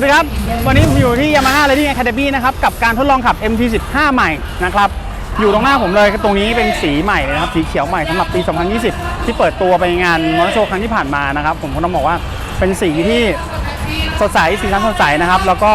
วัสดีครับ วันนี้ผมอยู่ที่ Yamaha Riding Academy นะครับ กับการทดลองขับ MT15 ใหม่นะครับ อยู่ตรงหน้าผมเลยตรงนี้เป็นสีใหม่เลยนะครับ สีเขียวใหม่สำหรับปี 2020 ที่เปิดตัวไปงานมอเตอร์โชว์ครั้งที่ผ่านมานะครับ ผมก็ต้องบอกว่าเป็นสีที่สดใส สีสันสดใสนะครับ แล้วก็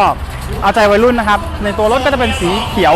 เอาใจวัยรุ่นนะครับ ในตัวรถก็จะเป็นสีเขียว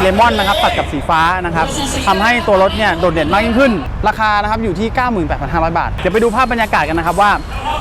เลมอนนะครับตัดกับสีฟ้านะครับทำให้ตัวรถเนี่ยโดดเด่นมากยิ่งขึ้น ราคานะครับอยู่ที่ 98,500 บาท เดี๋ยวไปดูภาพบรรยากาศกันนะครับว่า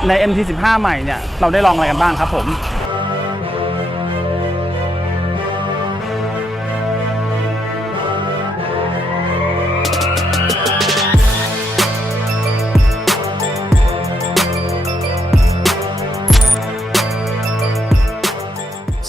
ใน MT15 ใหม่เนี่ยเราได้ลองอะไรกันบ้างครับผม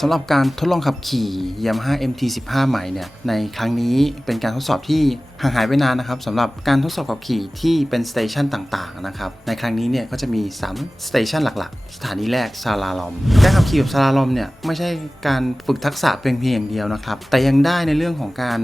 สำหรับการทดลองขับขี่ Yamaha MT15 ใหม่เนี่ยในครั้งนี้เป็นการทดสอบที่ห่างหายไปนานนะครับสำหรับการทดสอบขับขี่ที่เป็นสเตชันต่างๆนะครับในครั้งนี้เนี่ยก็จะมี3สเตชันหลักๆ สถานีแรกซาลาลอมการขับขี่แบบซาลาลอมเนี่ยไม่ใช่การฝึกทักษะเพียงเพียงอย่างเดียวนะครับแต่ยังได้ในเรื่องของการ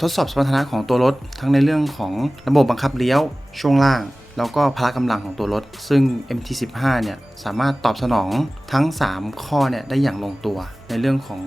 ทดสอบสมรรถนะของตัวรถ ทั้งในเรื่องของระบบบังคับเลี้ยวช่วงล่าง แล้วก็พละกำลังของตัวรถ ซึ่ง MT15 เนี่ยสามารถตอบสนองทั้ง 3 ข้อเนี่ยได้อย่างลงตัว ในเรื่องของ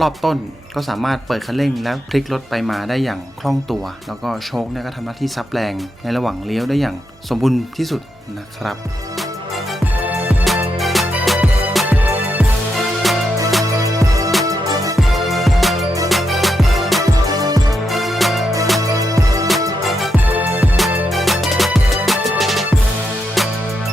รอบต้นก็สามารถเปิดคันเร่ง และพลิกรถไปมาได้อย่างคล่องตัว แล้วก็โชคเนี่ยก็ทำหน้าที่ซับแรงในระหว่างเลี้ยวได้อย่างสมบูรณ์ที่สุดนะครับ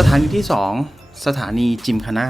สถานีที่ 2 สถานีจิมคาน่า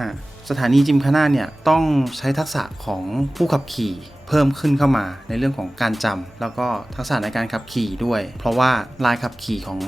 สถานีจิมคาน่าเนี่ยต้องใช้ทักษะของผู้ขับขี่เพิ่มขึ้นเข้ามาในเรื่องของการจำแล้วก็ทักษะในการขับขี่ด้วย เพราะว่าลายขับขี่ของ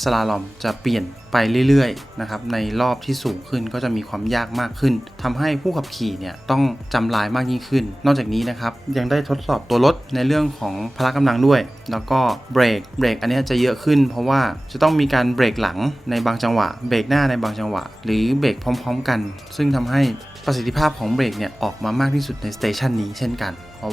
สลาลอมจะเปลี่ยน ไปเรื่อยๆนะครับในรอบที่สูงขึ้นก็จะมีความยากมากขึ้นทำให้ผู้ขับขี่เนี่ยต้องจำลายมากยิ่งขึ้น นอกจากนี้นะครับยังได้ทดสอบตัวรถในเรื่องของพละกำลังด้วย แล้วก็เบรกเบรกอันนี้จะเยอะขึ้น เพราะว่าจะต้องมีการเบรกหลังในบางจังหวะ เบรกหน้าในบางจังหวะ หรือเบรกพร้อม ๆ กัน ซึ่งทำให้ประสิทธิภาพของเบรกเนี่ยออกมามากที่สุดในสเตชันนี้เช่นกัน เพราะ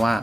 ว่า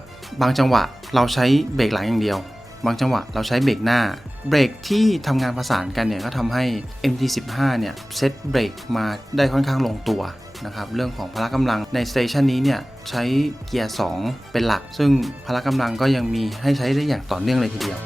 บางจังหวะเราใช้เบรกหลังอย่างเดียว บางจังหวะเราใช้เบรกหน้า เบรกที่ทำงานประสานกันเนี่ยก็ทำให้ MT15 เนี่ยเซตเบรกมาได้ค่อนข้างลงตัวนะครับเรื่องของพละกำลังในสเตชันนี้เนี่ยใช้เกียร์ 2 เป็นหลัก ซึ่งพละกำลังก็ยังมีให้ใช้ได้อย่างต่อเนื่องเลยทีเดียว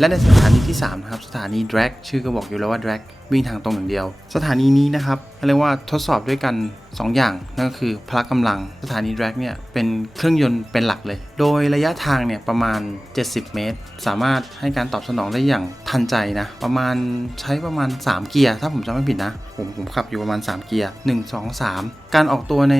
และในสถานีที่3นะครับสถานี drag ชื่อก็บอกอยู่แล้วว่า drag วิ่งทางตรงอย่างเดียว สถานีนี้นะครับ เรียกว่าทดสอบด้วยกัน 2 อย่าง นั่นก็คือพละกำลังสถานี drag เนี่ยเป็นเครื่องยนต์เป็นหลักเลย โดยระยะทางเนี่ยประมาณ 70 เมตร สามารถให้การตอบสนองได้อย่างทันใจนะ ประมาณใช้ประมาณ 3 เกียร์ ถ้าผมจำไม่ผิดนะ ผมผมขับอยู่ประมาณ 3 เกียร์ 1 2 3 การออกตัวใน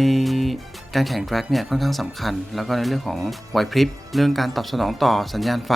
การแข่ง drag เนี่ยค่อนข้างสำคัญ แล้วก็ในเรื่องของไหวพริบ เรื่องการตอบสนองต่อสัญญาณไฟ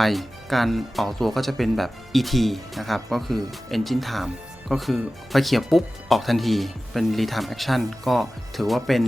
การออกตัวก็จะเป็นแบบ ET นะครับ ก็คือ Engine Time ก็คือไฟเขียวปุ๊บ ออกทันทีเป็น Real Time Action ก็ถือว่าเป็น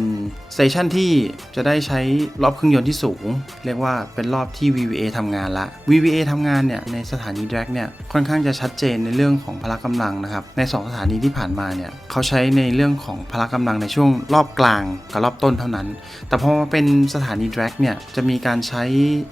สเตชันที่จะได้ใช้รอบเครื่องยนต์ที่สูง เรียกว่าเป็นรอบที่ VVA ทำงานละ VVA ทำงานเนี่ยในสถานี drag เนี่ยค่อนข้างจะชัดเจนในเรื่องของพละกำลังนะครับ ใน 2 สถานีที่ผ่านมาเนี่ยเขาใช้ในเรื่องของพละกำลังในช่วงรอบกลางกับรอบต้นเท่านั้น แต่พอมาเป็นสถานี drag เนี่ยจะมีการใช้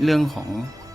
เรื่องของ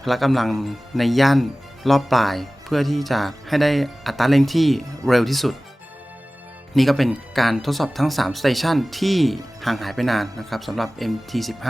พละกำลังในย่านรอบปลาย พื่อที่จะให้ได้อัตราเร่งที่เร็วที่สุด นี่ก็เป็นการทดสอบทั้ง3 Station ที่ห่างหายไปนานนะครับสำหรับ MT15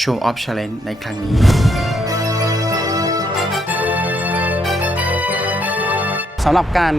Show Off Challenge ในครั้งนี้ สำหรับการ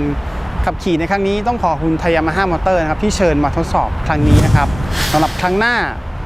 ขับขี่ในครั้งนี้ต้องขอบคุณไทยามาฮ่ามอเตอร์นะครับที่เชิญมาทดสอบครั้งนี้นะครับสำหรับครั้งหน้า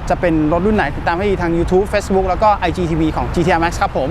จะเป็นรถรุ่นไหนติดตามให้ดีทาง YouTube Facebook แล้วก็ IGTV ของ GTR Max ครับผม